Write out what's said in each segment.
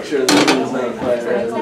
make sure this is not quite right. All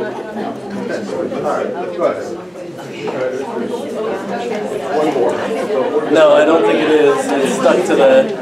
right, go ahead. One more. No, I don't think it is. It's stuck to the.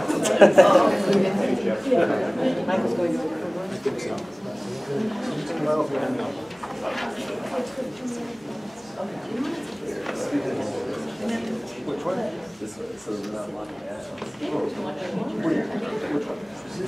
Which one? This way, so we're not locking out. Right now, All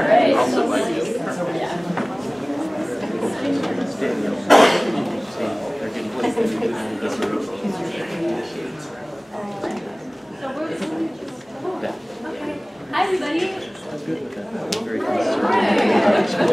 right. Hi, everybody.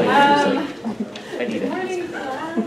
Um, Good morning, class.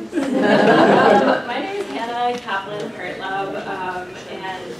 My name is Hannah Kaplan Hartlaub, um, and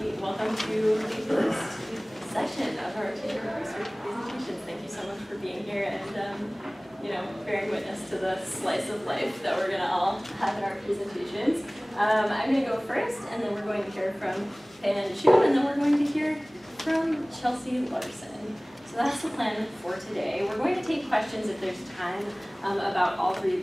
we- welcome to the first session of our teacher research presentations. Thank you so much for being here and, um, you know, bearing witness to the slice of life that we're gonna all have in our presentations. Um, I'm gonna go first, and then we're going to hear from Pan Chu, and then we're going to hear from Chelsea Larson. So that's the plan for today. We're going to take questions if there's time um, about all three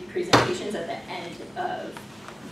presentations at the end of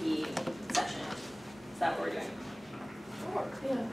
the session. Is that what we're doing?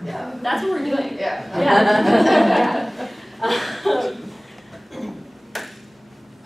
Yeah. That's what we're doing. Yeah. Yeah. Um,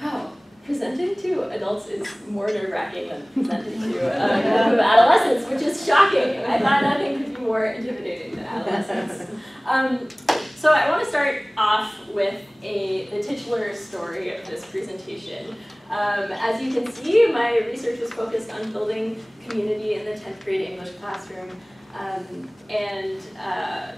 Wow, presenting to adults is more nerve wracking than presenting to a group of adolescents, which is shocking. I thought nothing could be more intimidating than adolescents. Um, so I want to start off with a, the titular story of this presentation. Um, as you can see, my research was focused on building community in the 10th grade English classroom. Um, and uh,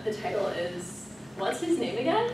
the title is, what's his name again?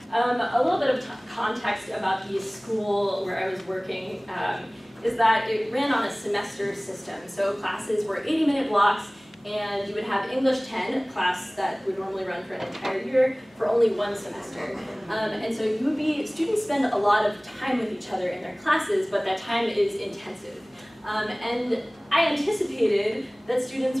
Um, a little bit of context about the school where I was working um, is that it ran on a semester system. So classes were 80 minute blocks and you would have English 10, a class that would normally run for an entire year, for only one semester. Um, and so you would be, students spend a lot of time with each other in their classes, but that time is intensive. Um, and I anticipated that students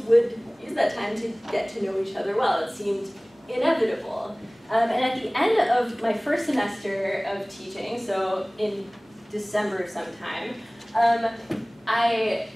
would use that time to get to know each other well. It seemed inevitable. Um, and at the end of my first semester of teaching, so in December sometime, um, I,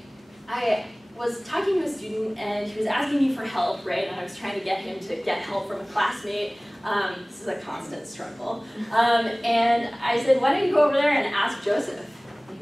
I was talking to a student and he was asking me for help, right? And I was trying to get him to get help from a classmate. Um, this is a constant struggle. Um, and I said, why don't you go over there and ask Joseph?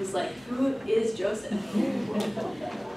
Like, who is Joseph?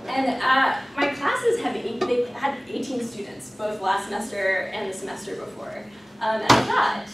And uh, my classes have eight, they had 18 students, both last semester and the semester before. Um, and I thought,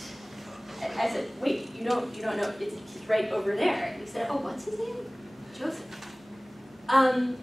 I said, wait, you don't, you don't know, it's, right over there. And he said, oh, what's his name? Joseph. Um,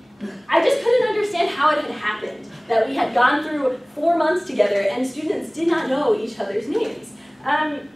I just couldn't understand how it had happened, that we had gone through four months together and students did not know each other's names. Um,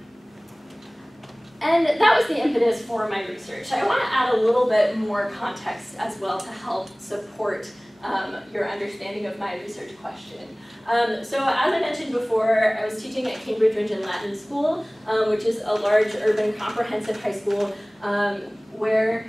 and that was the impetus for my research. I want to add a little bit more context as well to help support um, your understanding of my research question. Um, so as I mentioned before, I was teaching at Cambridge Rindge and Latin School, um, which is a large urban comprehensive high school um, where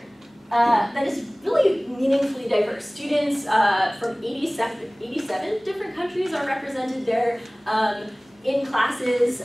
uh, that is really meaningfully diverse. Students uh, from 87, 87 different countries are represented there um, in classes.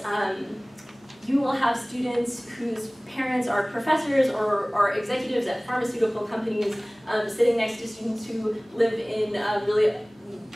You will have students whose parents are professors or are executives at pharmaceutical companies um, sitting next to students who live in uh, really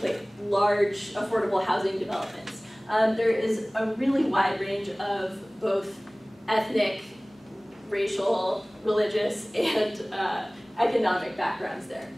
like large affordable housing developments. Um, there is a really wide range of both ethnic, racial, religious, and uh, economic backgrounds there.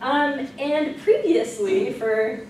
Um, and previously, for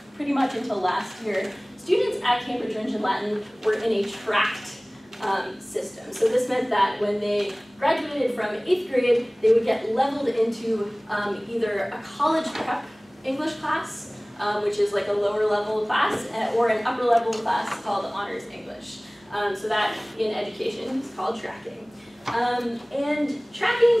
pretty much until last year, students at Cambridge Rindge and Latin were in a tracked um, system. So this meant that when they graduated from eighth grade, they would get leveled into um, either a college prep English class, um, which is like a lower level class, uh, or an upper level class called honors English. Um, so that in education is called tracking. Um, and tracking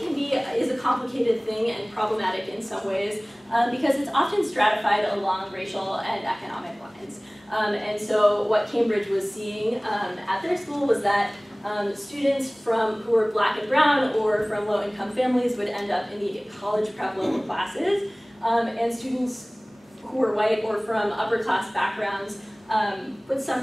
can be is a complicated thing and problematic in some ways um, because it's often stratified along racial and economic lines. Um, and so what Cambridge was seeing um, at their school was that um, students from who were black and brown or from low income families would end up in the college prep level classes, um, and students who were white or from upper class backgrounds um, with some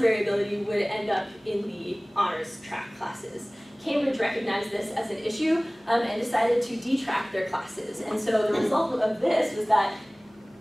variability would end up in the honors track classes. Cambridge recognized this as an issue um, and decided to detrack their classes. And so the result of this was that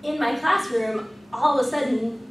in my classroom, all of a sudden,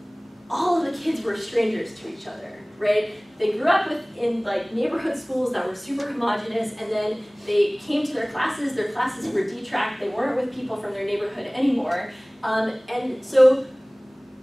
all of the kids were strangers to each other, right? They grew up with in like neighborhood schools that were super homogenous, and then they came to their classes. Their classes were detracked. They weren't with people from their neighborhood anymore. Um, and so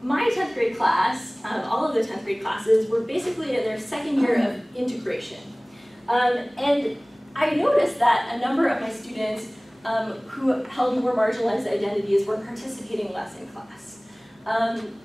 my 10th grade class, um, all of the 10th grade classes, were basically in their second year of integration. Um, and I noticed that a number of my students um, who held more marginalized identities were participating less in class. Um,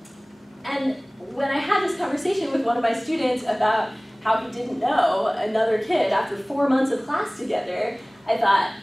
and when I had this conversation with one of my students about how he didn't know another kid after four months of class together, I thought,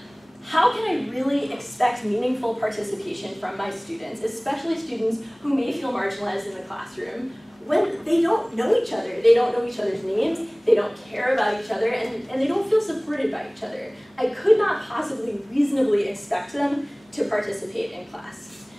how can I really expect meaningful participation from my students, especially students who may feel marginalized in the classroom, when they don't know each other. They don't know each other's names, they don't care about each other, and, and they don't feel supported by each other. I could not possibly reasonably expect them to participate in class.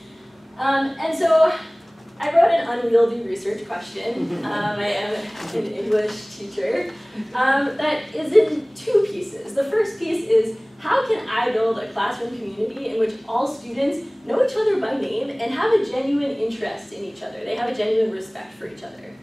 Um, and so I wrote an unwieldy research question. Um, I am an English teacher um, that is in two pieces. The first piece is how can I build a classroom community in which all students know each other by name and have a genuine interest in each other? They have a genuine respect for each other.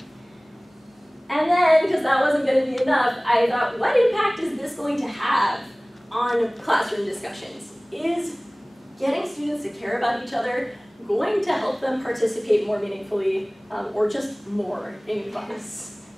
And then, because that wasn't going to be enough, I thought, what impact is this going to have on classroom discussions? Is getting students to care about each other going to help them participate more meaningfully um, or just more in class?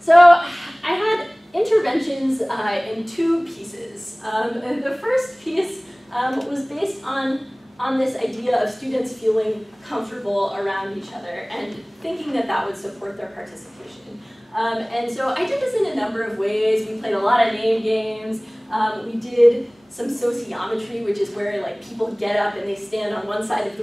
So I had interventions uh, in two pieces. Um, the first piece um, was based on, on this idea of students feeling comfortable around each other and thinking that that would support their participation. Um, and so I did this in a number of ways. We played a lot of name games. Um, we did some sociometry, which is where like people get up and they stand on one side of the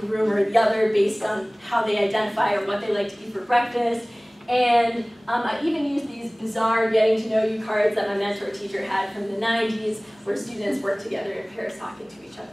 room or the other based on how they identify or what they like to eat for breakfast. And um, I even used these bizarre getting to know you cards that my mentor teacher had from the 90s where students work together in pairs talking to each other.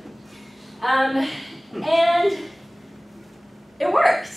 Um, and it worked.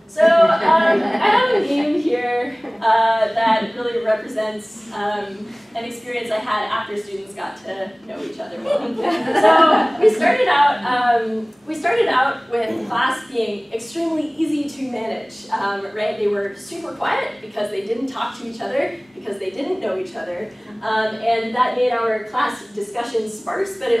So um, I have a meme here uh, that really represents um, an experience I had after students got to know each other so we started out um, we started out with class being extremely easy to manage. Um, right, they were super quiet because they didn't talk to each other because they didn't know each other, um, and that made our class discussions sparse, but it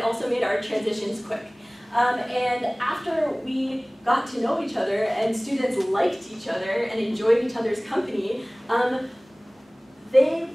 also made our transitions quick. Um, and after we got to know each other and students liked each other and enjoyed each other's company, um, they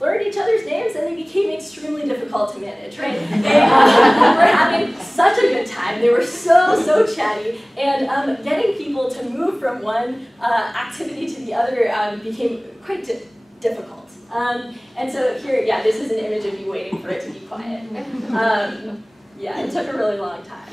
learned each other's names and they became extremely difficult to manage, right? They uh, were having such a good time. They were so, so chatty. And um, getting people to move from one uh, activity to the other um, became quite di difficult. Um, and so here, yeah, this is an image of you waiting for it to be quiet. Yeah, it took a really long time.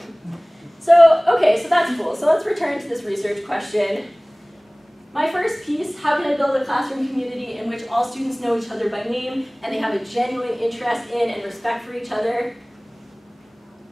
So, okay, so that's cool. So let's return to this research question. My first piece, how can I build a classroom community in which all students know each other by name and they have a genuine interest in and respect for each other?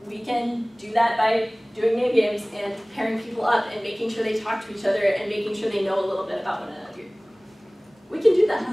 We can do that by doing name games and pairing people up and making sure they talk to each other and making sure they know a little bit about one another. We can do that.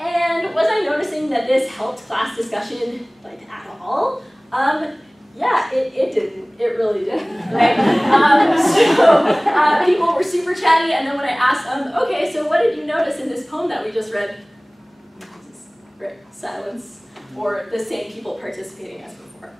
And was I noticing that this helped class discussion like at all? Um, yeah, it, it didn't. It really didn't. Right? um, so uh, people were super chatty, and then when I asked them, okay, so what did you notice in this poem that we just read? Silence, or the same people participating as before.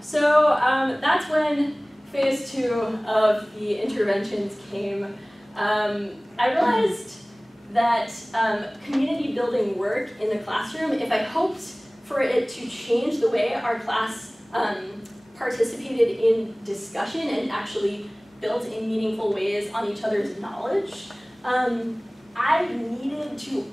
So um, that's when phase two of the interventions came. Um, I realized that um, community building work in the classroom, if I hoped for it to change the way our class um, participated in discussion and actually built in meaningful ways on each other's knowledge. Um, I needed to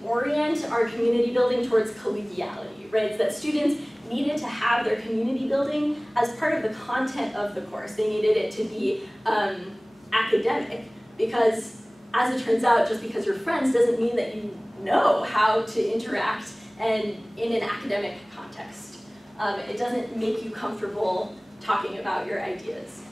orient our community building towards collegiality, right? So that students needed to have their community building as part of the content of the course. They needed it to be um, academic because as it turns out, just because you're friends doesn't mean that you know how to interact and in an academic context. Um, it doesn't make you comfortable talking about your ideas.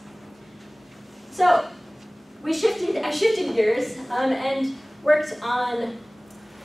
So we shifted, I shifted gears um, and worked on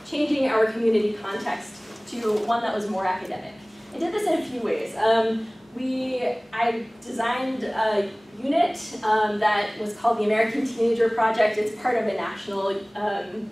changing our community context to one that was more academic. I did this in a few ways. Um, we, I designed a unit um, that was called the American Teenager Project. It's part of a national um,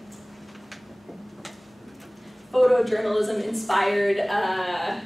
photojournalism inspired, uh,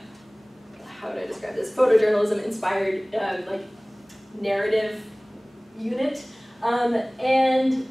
how would I describe this? Photojournalism inspired uh, like narrative unit. Um, and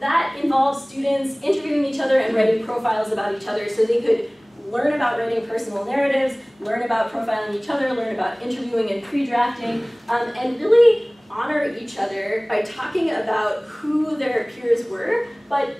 that involves students interviewing each other and writing profiles about each other so they could learn about writing personal narratives, learn about profiling each other, learn about interviewing and pre-drafting, um, and really honor each other by talking about who their peers were, but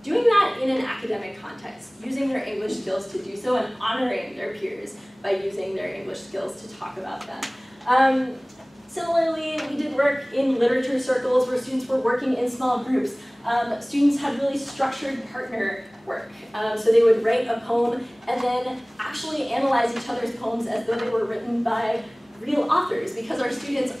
doing that in an academic context, using their English skills to do so and honoring their peers by using their English skills to talk about them. Um, similarly, we did work in literature circles where students were working in small groups. Um, students had really structured partner work. Um, so they would write a poem and then actually analyze each other's poems as though they were written by real authors because our students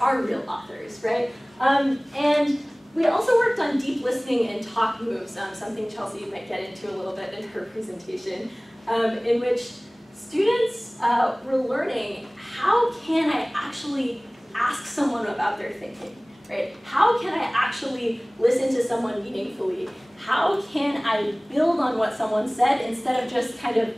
are real authors, right? Um, and we also worked on deep listening and talk moves, um, something Chelsea might get into a little bit in her presentation, um, in which students uh, were learning how can I actually ask someone about their thinking, right? How can I actually listen to someone meaningfully? How can I build on what someone said instead of just kind of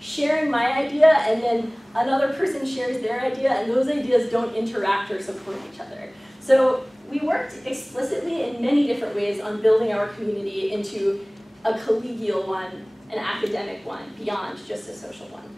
sharing my idea and then another person shares their idea and those ideas don't interact or support each other. So we worked explicitly in many different ways on building our community into a collegial one, an academic one, beyond just a social one.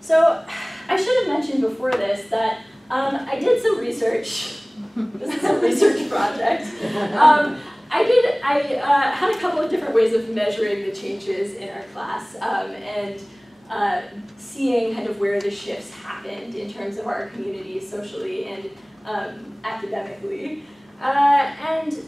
So I should have mentioned before this that um, I did some research. this is a research project. Um, I did, I uh, had a couple of different ways of measuring the changes in our class um, and uh, seeing kind of where the shifts happened in terms of our community socially and um, academically. Uh, and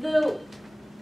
the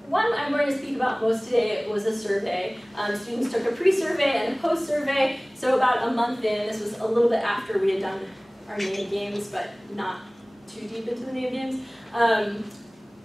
one I'm going to speak about most today was a survey. Um, students took a pre-survey and a post-survey, so about a month in, this was a little bit after we had done our name games, but not too deep into the name games. Um,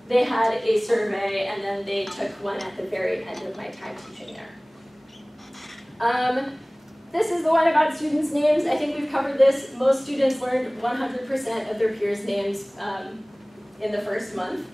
they had a survey and then they took one at the very end of my time teaching there. Um, this is the one about students' names. I think we've covered this. Most students learned 100% of their peers' names um, in the first month.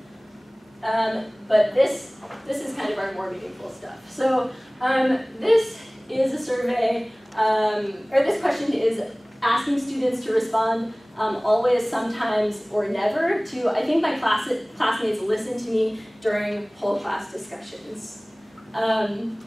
Um, but this, this is kind of our more meaningful stuff. So um, this is a survey, um, or this question is asking students to respond um, always, sometimes, or never to, I think my class, classmates listen to me during whole class discussions. Um,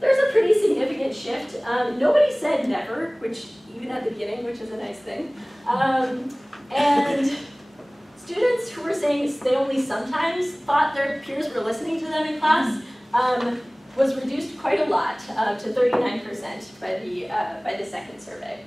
there's a pretty significant shift. Um, nobody said never, which even at the beginning, which is a nice thing. Um, and students who were saying they only sometimes thought their peers were listening to them in class um, was reduced quite a lot uh, to 39% by the, uh, by the second survey.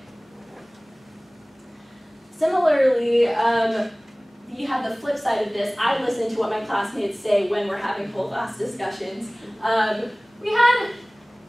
Similarly, um, you have the flip side of this. I listen to what my classmates say when we're having whole class discussions. Um, we had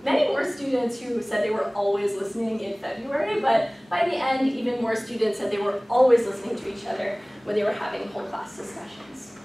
many more students who said they were always listening in February, but by the end, even more students said they were always listening to each other when they were having whole class discussions.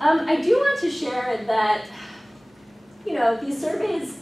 Um, I do want to share that, you know, these surveys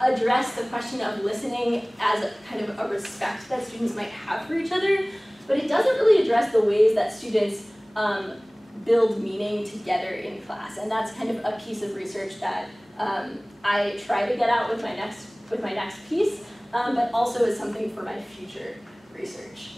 address the question of listening as kind of a respect that students might have for each other, but it doesn't really address the ways that students um, build meaning together in class, and that's kind of a piece of research that um, I try to get out with my next with my next piece, um, but also is something for my future research.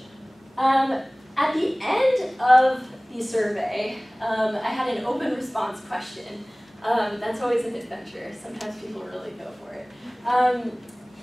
Um, at the end of the survey, um, I had an open response question. Um, that's always an adventure. Sometimes people really go for it. Um,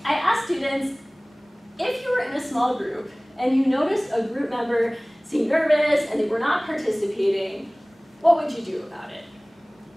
I asked students, if you were in a small group and you noticed a group member seemed nervous and they were not participating, what would you do about it?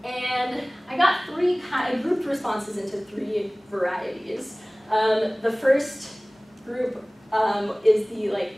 And I got three, I grouped responses into three varieties. Um, the first group um, is the like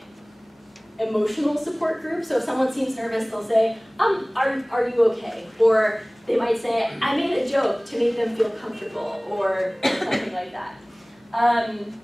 emotional support group. So if someone seems nervous, they'll say, um, are, are you okay? Or they might say, I made a joke to make them feel comfortable, or something like that. Um,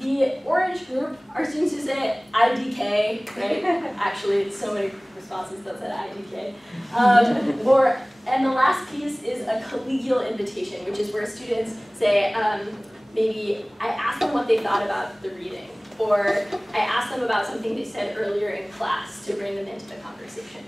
the orange group are students who say IDK, right? Actually, it's so many responses that said IDK. Um, or, and the last piece is a collegial invitation, which is where students say, um, maybe I ask them what they thought about the reading, or I ask them about something they said earlier in class to bring them into the conversation.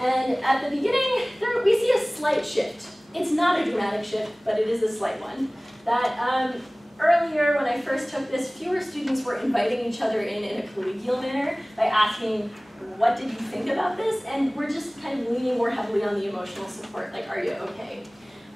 And at the beginning, there, we see a slight shift. It's not a dramatic shift, but it is a slight one. That um, earlier, when I first took this, fewer students were inviting each other in in a collegial manner by asking, what did you think about this? And we're just kind of leaning more heavily on the emotional support, like, are you okay?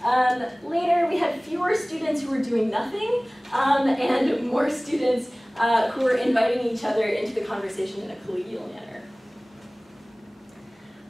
Um, later, we had fewer students who were doing nothing, um, and more students uh, who were inviting each other into the conversation in a collegial manner.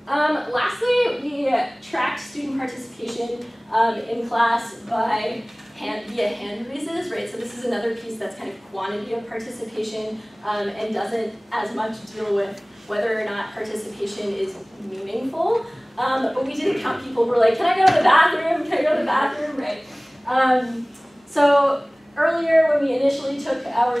Um, lastly, we tracked student participation um, in class by hand, via hand raises, right? So this is another piece that's kind of quantity of participation um, and doesn't as much deal with whether or not participation is meaningful. Um, but we didn't count people who were like, can I go to the bathroom? Can I go to the bathroom? Right. Um, so earlier when we initially took our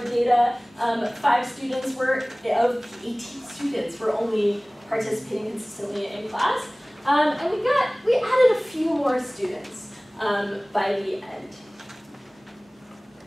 data, um, five students were, of 18 students were only participating consistently in class. Um, and we got, we added a few more students um, by the end.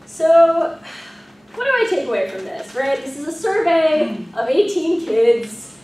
So what do I take away from this, right? This is a survey of 18 kids.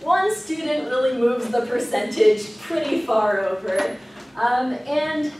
One student really moves the percentage pretty far over. Um, and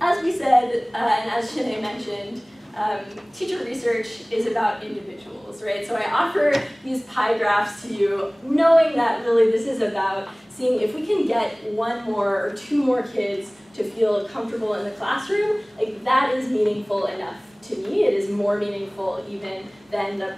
as we said, uh, and as Shanae mentioned, um, teacher research is about individuals, right? So I offer these pie graphs to you, knowing that really this is about seeing if we can get one more or two more kids to feel comfortable in the classroom, like that is meaningful enough to me. It is more meaningful even than the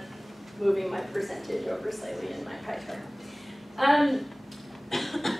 moving my percentage over slightly in my pie chart. Um,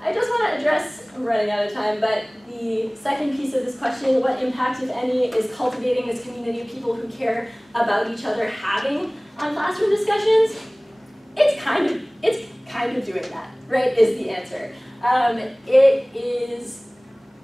I just want to address, I'm running out of time, but the second piece of this question, what impact, if any, is cultivating this community of people who care about each other having on classroom discussions? It's kind of, it's kind of doing that, right, is the answer. Um, it is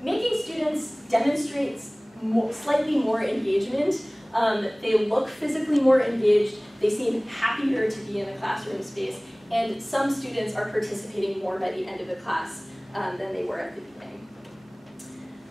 making students demonstrate more, slightly more engagement. Um, they look physically more engaged, they seem happier to be in the classroom space, and some students are participating more by the end of the class um, than they were at the beginning.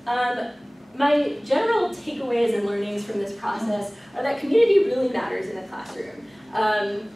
Um, my general takeaways and learnings from this process are that community really matters in the classroom. Um,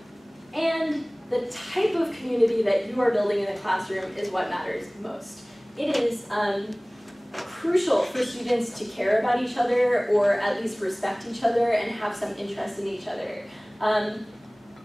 and the type of community that you are building in the classroom is what matters most. It is um, crucial for students to care about each other or at least respect each other and have some interest in each other. Um,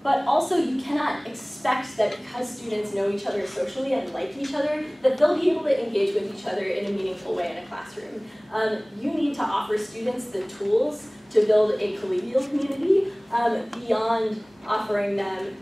but also you cannot expect that because students know each other socially and like each other, that they'll be able to engage with each other in a meaningful way in a classroom. Um, you need to offer students the tools to build a collegial community um, beyond offering them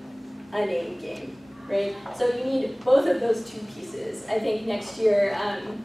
a name game, right? So you need both of those two pieces. I think next year, um,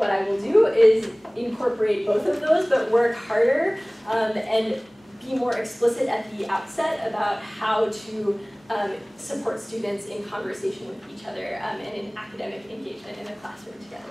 what I will do is incorporate both of those, but work harder um, and be more explicit at the outset about how to um, support students in conversation with each other um, and in academic engagement in the classroom together.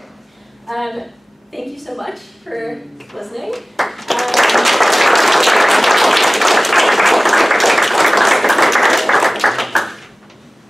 Um, thank you so much for listening.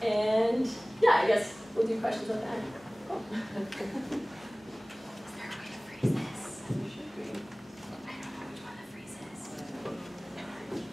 and yeah, I guess we'll do questions at the end. Cool. Is there a way to freeze this? I don't know which one the freeze is.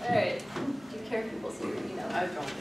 All right. Do you care if people see your email? I don't.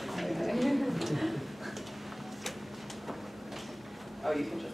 Oh, you can just.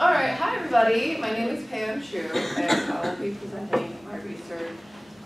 All right, hi everybody. My name is Pam Chu, and I will be presenting my research.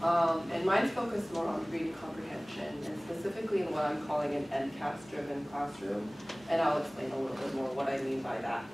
Um, and mine's focused more on reading comprehension, and specifically in what I'm calling an MCAS-driven classroom. And I'll explain a little bit more what I mean by that.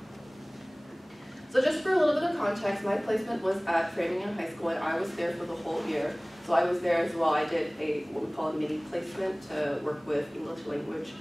So just for a little bit of context, my placement was at Framingham High School and I was there for the whole year. So I was there as well. I did a, what we call a mini placement to work with English language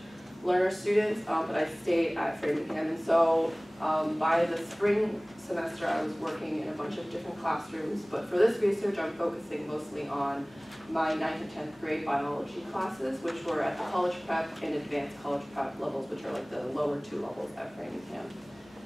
learner students, um, but I stayed at Framingham. And so um, by the spring semester, I was working in a bunch of different classrooms. But for this research, I'm focusing mostly on my 9th and 10th grade biology classes, which were at the college prep and advanced college prep levels, which are like the lower two levels at Framingham.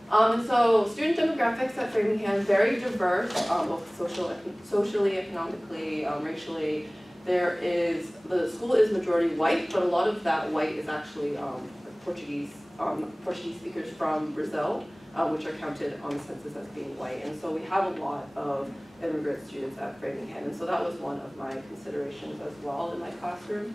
Um, so student demographics at Framingham, very diverse, um, both social, socially, economically, um, racially. There is, the school is majority white, but a lot of that white is actually um, Portuguese, um, Portuguese speakers from Brazil, uh, which are counted on the census as being white. And so we have a lot of immigrant students at Framingham, and so that was one of my considerations as well in my classroom.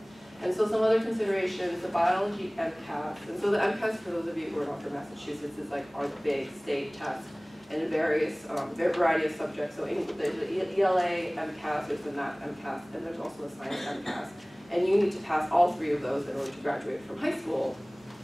And so some other considerations, the biology MCAS. And so the MCAS, for those of you who are not from Massachusetts, is like our big state test in various, um, variety of subjects. So English, there's the ELA MCAS, there's the math MCAS, and there's also a science MCAS. And you need to pass all three of those in order to graduate from high school.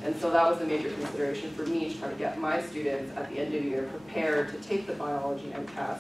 And so that was a major consideration for me to try to get my students at the end of the year prepared to take the biology MCAS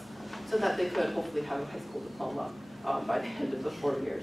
so that they could hopefully have a high school diploma um, by the end of the four years.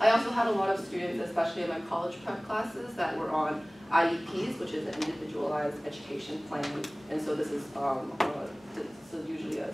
I also had a lot of students, especially in my college prep classes, that were on IEPs, which is an individualized education plan. And so this is, um, uh, this is usually a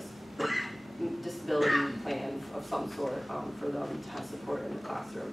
disability plan of some sort um, for them to have support in the classroom.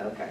Okay.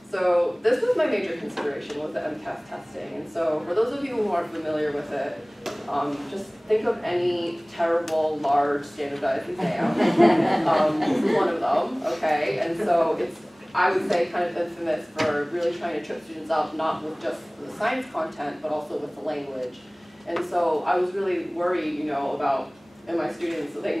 So this was my major consideration with the MCAS testing. And so for those of you who aren't familiar with it, um, just think of any terrible, large, standardized exam. um, this is one of them, okay? And so it's, I would say, kind of infamous for really trying to trip students up, not with just the science content, but also with the language. And so I was really worried, you know, about, and my students, they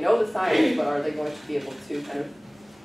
know the science, but are they going to be able to kind of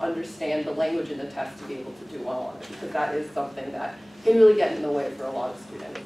understand the language in the test to be able to do well on it, because that is something that can really get in the way for a lot of students.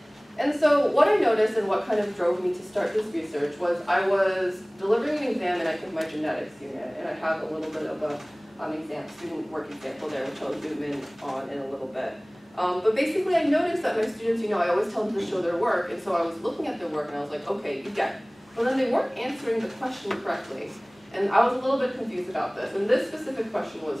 And so what I noticed and what kind of drove me to start this research was I was delivering an exam in I think my genetics unit, and I have a little bit of a um, exam, student work example there, which I'll zoom in on in a little bit. Um, but basically I noticed that my students, you know, I always tell them to show their work, and so I was looking at their work and I was like, okay, you get it. But then they weren't answering the question correctly. And I was a little bit confused about this. And this specific question was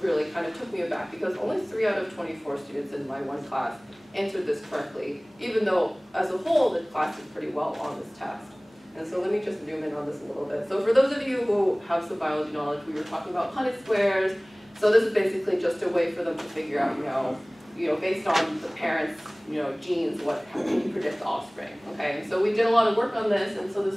really kind of took me aback because only three out of 24 students in my one class answered this correctly, even though as a whole the class did pretty well on this test. And so let me just zoom in on this a little bit. So for those of you who have some biology knowledge, we were talking about Punnett squares. So this is basically just a way for them to figure out, you know, you know, based on the parents' you know, genes, what can you predict offspring, okay? So we did a lot of work on this, and so the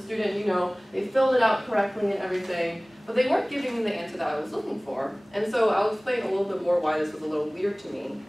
student, you know, they filled it out correctly and everything, but they weren't giving me the answer that I was looking for. And so I'll explain a little bit more why this was a little weird to me.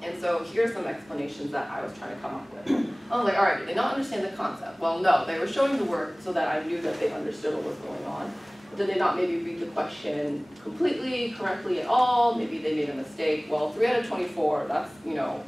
And so here's some explanations that I was trying to come up with. I was like, all right, did they not understand the concept? Well, no, they were showing the work so that I knew that they understood what was going on. Did they not maybe read the question completely, correctly at all? Maybe they made a mistake. Well, three out of 24, that's, you know,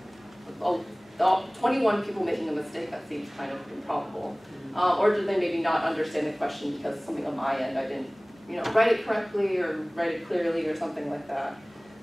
21 people making a mistake, that seems kind of improbable. Uh, or did they maybe not understand the question because something on my end I didn't, you know, write it correctly or write it clearly or something like that.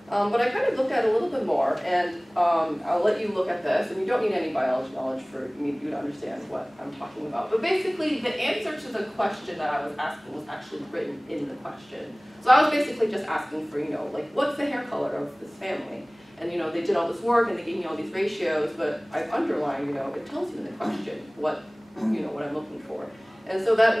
Um, but I kind of looked at it a little bit more, and um, I'll let you look at this, and you don't need any biology knowledge for me, you to understand what I'm talking about. But basically, the answer to the question that I was asking was actually written in the question. So I was basically just asking for, you know, like, what's the hair color of this family? And, you know, they did all this work, and they gave me all these ratios, but I've underlined, you know, it tells you in the question what, you know, what I'm looking for. And so that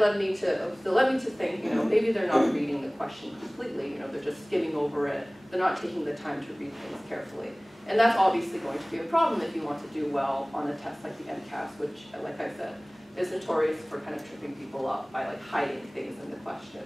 led me to, so led me to think, you know, maybe they're not reading the question completely, you know, they're just skimming over it, they're not taking the time to read things carefully. And that's obviously going to be a problem if you want to do well on a test like the MCAS, which, like I said, is notorious for kind of tripping people up by like hiding things in the question.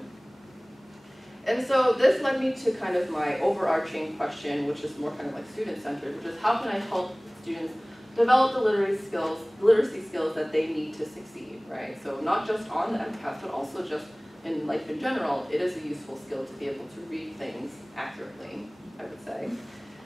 And so this led me to kind of my overarching question, which is more kind of like student-centered, which is how can I help students develop the literacy skills, literacy skills that they need to succeed, right? So not just on the MCAS, but also just in life in general, it is a useful skill to be able to read things accurately, I would say.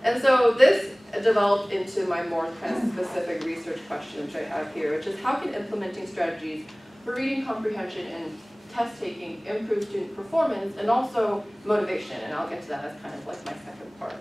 And so this developed into my more kind of specific research question, which I have here, which is how can implementing strategies for reading comprehension and test taking improve student performance and also motivation, and I'll get to that as kind of like my second part.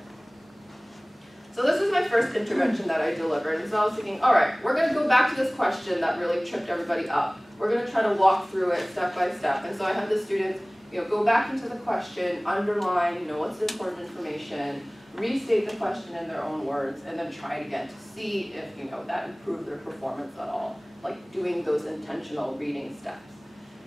So this was my first intervention that I delivered, and so I was thinking, all right, we're gonna go back to this question that really tripped everybody up. We're gonna try to walk through it step by step, and so I have the students, you know, go back into the question, underline, you know, what's important information, restate the question in their own words, and then try it again to see if, you know, that improved their performance at all, like doing those intentional reading steps.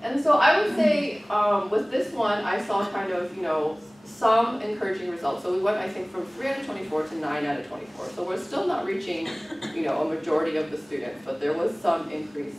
And so I would say, um, with this one, I saw kind of, you know, some encouraging results. So we went, I think, from three out of twenty-four to nine out of twenty-four. So we're still not reaching, you know, a majority of the students, but there was some increase,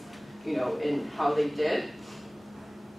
you know, in how they did.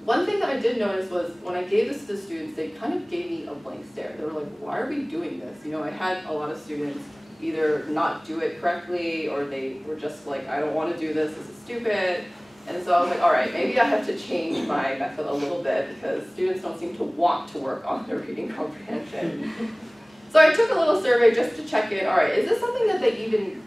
One thing that I did notice was when I gave this to the students, they kind of gave me a blank stare. They were like, why are we doing this? You know, I had a lot of students either not do it correctly or they were just like, I don't want to do this, this is stupid. And so I was like, all right, maybe I have to change my method a little bit because students don't seem to want to work on their reading comprehension. So I took a little survey just to check in, all right, is this something that they even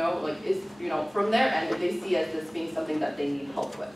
know, like is, you know, from their end, if they see as this being something that they need help with.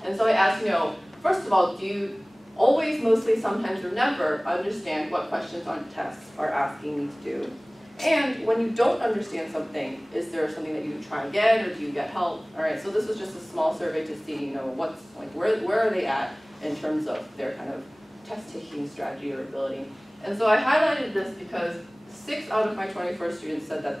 And so I asked, you know, first of all, do you always, mostly, sometimes, or never understand what questions on tests are asking you to do? And when you don't understand something, is there something that you try again, or do you get help? All right, so this was just a small survey to see, you know, what's, like, where, where are they at in terms of their kind of test-taking strategy or ability. And so I highlighted this because six out of my 24 students said that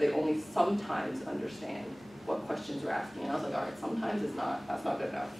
they only sometimes understand what questions we're asking. And I was like, all right, sometimes is not, that's not good enough.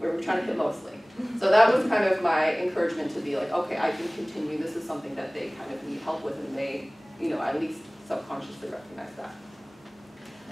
We're trying to hit mostly. So that was kind of my encouragement to be like, okay, I can continue. This is something that they kind of need help with and they, you know, at least subconsciously recognize that.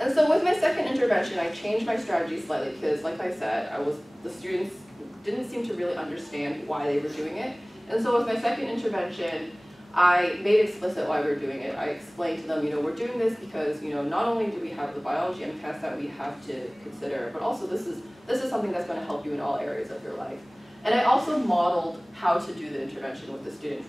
And so with my second intervention, I changed my strategy slightly because like I said, I was, the students didn't seem to really understand why they were doing it. And so with my second intervention, I made explicit why we are doing it. I explained to them, you know, we're doing this because, you know, not only do we have the biology MCAS that we have to consider, but also this is, this is something that's going to help you in all areas of your life. And I also modeled how to do the intervention with the students,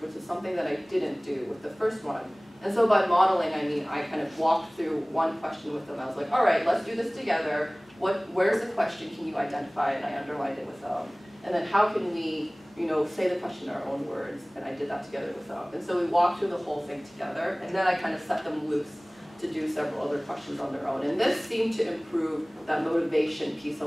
which is something that I didn't do with the first one. And so by modeling, I mean, I kind of walked through one question with them. I was like, all right, let's do this together. What, where's the question? Can you identify? And I underlined it with them. And then how can we you know, say the question in our own words, and I did that together with them. And so we walked through the whole thing together, and then I kind of set them loose to do several other questions on their own. And this seemed to improve that motivation piece a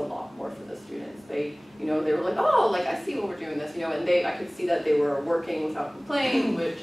lot more for the students. They, you know, they were like, oh, like I see what we're doing this, you know, and they, I could see that they were working without complaint, which,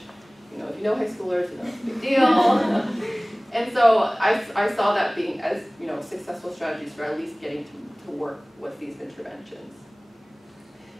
you know, if you know high schoolers, you know, it's a big deal. and so I, I saw that being as, you know, successful strategies for at least getting to, to work with these interventions.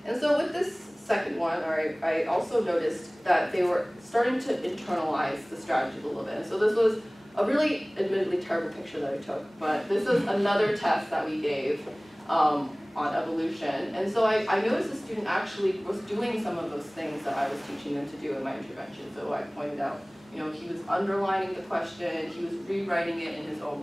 And so with this second one, or I, I also noticed that they were starting to internalize the strategy a little bit. So this was a really admittedly terrible picture that I took, but this is another test that we gave um, on evolution. And so I, I noticed the student actually was doing some of those things that I was teaching them to do in my intervention. So I pointed out, you know, he was underlining the question, he was rewriting it in his own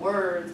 words,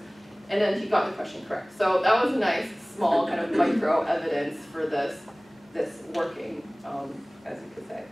and then he got the question correct. So that was a nice, small kind of micro evidence for this this working, um, as you could say.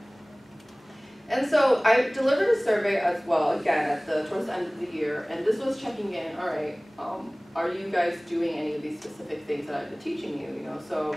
And so I delivered a survey as well, again, at the, towards the end of the year, and this was checking in, all right, um, are you guys doing any of these specific things that I've been teaching you, you know, so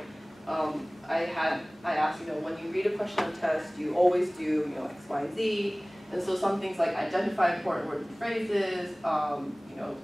um, I had, I asked, you know, when you read a question on test, you always do, you know, X, Y, Z, and so some things like identify important words and phrases, um, you know,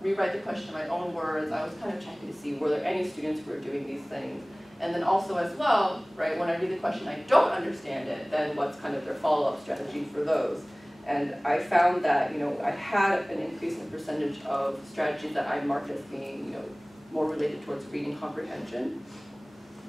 rewrite the question in my own words, I was kind of checking to see were there any students who were doing these things. And then also as well, right, when I read the question I don't understand it, then what's kind of their follow-up strategy for those? And I found that, you know, I had an increase in percentage of strategies that I marked as being, you know, more related towards reading comprehension.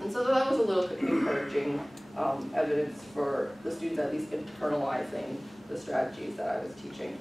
And so that was a little encouraging um, evidence for the students at least internalizing the strategies that I was teaching.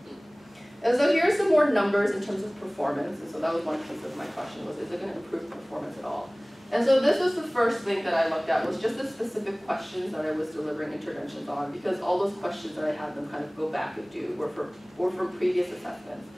And so here are some more numbers in terms of performance. And so that was one piece of my question was, is it going to improve performance at all? And so this was the first thing that I looked at was just the specific questions that I was delivering interventions on because all those questions that I had them kind of go back and do were for were from previous assessments.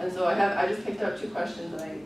And so I have I just picked out two questions and I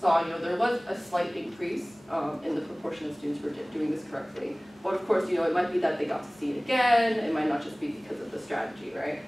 saw, you know, there was a slight increase um, in the proportion of students who were doing this correctly. But of course, you know, it might be that they got to see it again, it might not just be because of the strategy, right?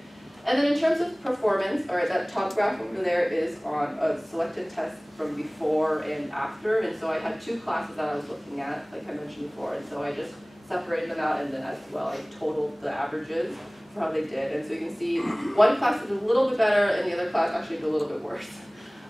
And then in terms of performance, all right, that top graph over there is on a selected test from before and after. And so I had two classes that I was looking at, like I mentioned before. And so I just separated them out and then as well I totaled the averages for how they did. And so you can see one class did a little bit better and the other class actually did a little bit worse.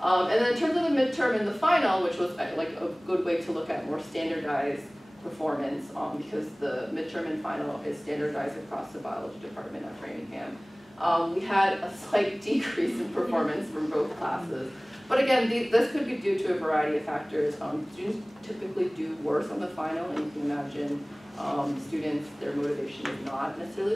Um, and then in terms of the midterm and the final, which was uh, like a good way to look at more standardized performance, um, because the midterm and final is standardized across the biology department at Framingham. Um, we had a slight decrease in performance from both classes. But again, the, this could be due to a variety of factors. Um, students typically do worse on the final, and you can imagine um, students, their motivation is not necessarily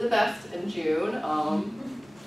the best in June. Um,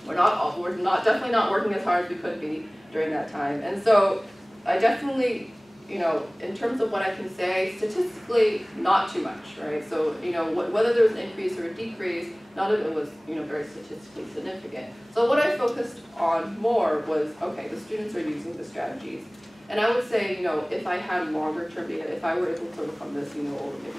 we're not, all- we're not, definitely not working as hard as we could be during that time. And so I definitely, you know, in terms of what I can say, statistically, not too much, right? So, you know, wh- whether there was an increase or a decrease, none of it was, you know, very statistically significant. So what I focused on more was, okay, the students are using the strategies. And I would say, you know, if I had longer term data, if I were able to look this, you know, over maybe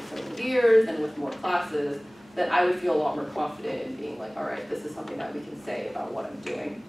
several years and with more classes, then I would feel a lot more confident in being like, all right, this is something that we can say about what I'm doing.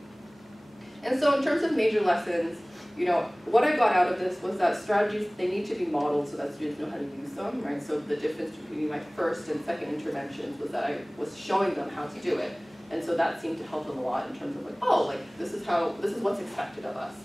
And so in terms of major lessons, you know, what I got out of this was that strategies, they need to be modeled so that students know how to use them, right? So the difference between my first and second interventions was that I was showing them how to do it. And so that seemed to help them a lot in terms of like, oh, like this is how, this is what's expected of us.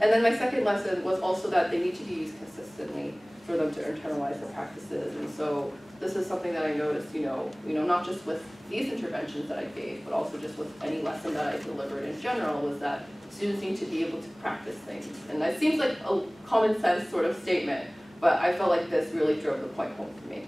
And then my second lesson was also that they need to be used consistently for them to internalize the practices. And so this is something that I noticed, you know, you know, not just with these interventions that I gave, but also just with any lesson that I delivered in general, was that students need to be able to practice things. And that seems like a common sense sort of statement, but I felt like this really drove the point home for me.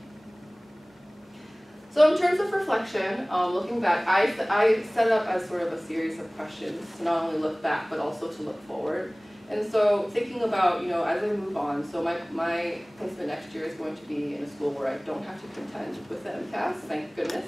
So in terms of reflection, um, looking back, I, I set up as sort of a series of questions to not only look back, but also to look forward. And so thinking about, you know, as I move on, so my, my placement next year is going to be in a school where I don't have to contend with the MCAS, thank goodness.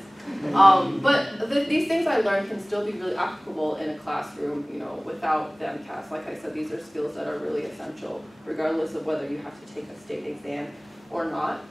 Um, but the, these things I learned can still be really applicable in a classroom, you know, without the MCAS. Like I said, these are skills that are really essential, regardless of whether you have to take a state exam or not.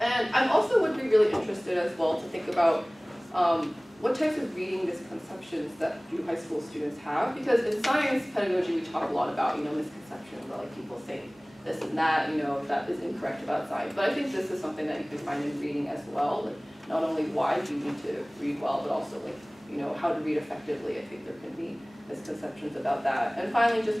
And I also would be really interested as well to think about um, what types of reading misconceptions that do high school students have? Because in science pedagogy, we talk a lot about, you know, misconceptions, like people think this and that, you know, that is incorrect about science. But I think this is something that you can find in reading as well. Like, not only why do you need to read well, but also like, you know, how to read effectively. I think there can be misconceptions about that. And finally, just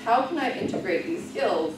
how can I integrate these skills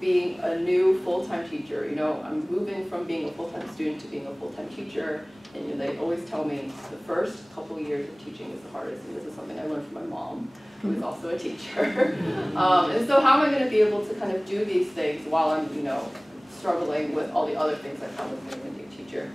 being a new full-time teacher, you know, I'm moving from being a full-time student to being a full-time teacher, and they always tell me the first couple years of teaching is the hardest, and this is something I learned from my mom, who is also a teacher. um, and so how am I gonna be able to kind of do these things while I'm, you know, struggling with all the other things that come with being a new teacher?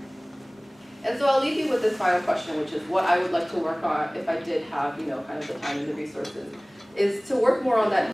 And so I'll leave you with this final question, which is what I would like to work on if I did have, you know, kind of the time and the resources, is to work more on that